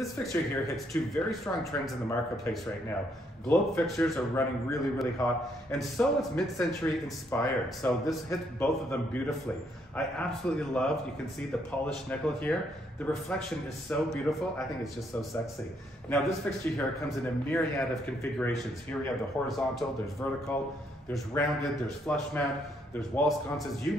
This fixture here hits two very strong trends in the marketplace right now. Globe fixtures are running really, really hot, and so is mid-century inspired. So this hits both of them beautifully. I absolutely love, you can see the polished nickel here. The reflection is so beautiful. I think it's just so sexy. Now this fixture here comes in a myriad of configurations. Here we have the horizontal, there's vertical, there's rounded, there's flush mount, there's wall sconces, you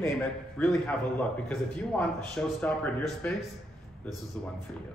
name it, really have a look. Because if you want a showstopper in your space, this is the one for you.